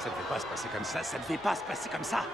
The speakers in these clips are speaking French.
Ça ne devait pas se passer comme ça, ça ne devait pas se passer comme ça.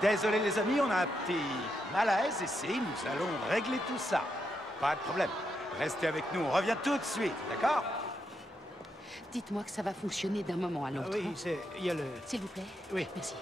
Désolé les amis, on a un petit malaise ici, nous allons régler tout ça. Pas de problème. Restez avec nous, on revient tout de suite, d'accord? Dites-moi que ça va fonctionner d'un moment à l'autre. Ah oui, hein. c'est... il y a le... S'il vous plaît Oui. Merci.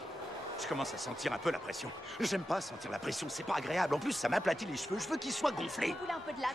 Je commence à sentir un peu la pression. J'aime pas sentir la pression, c'est pas agréable. En plus, ça m'aplatit les cheveux, je veux qu'ils soient gonflés.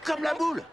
Comme la boule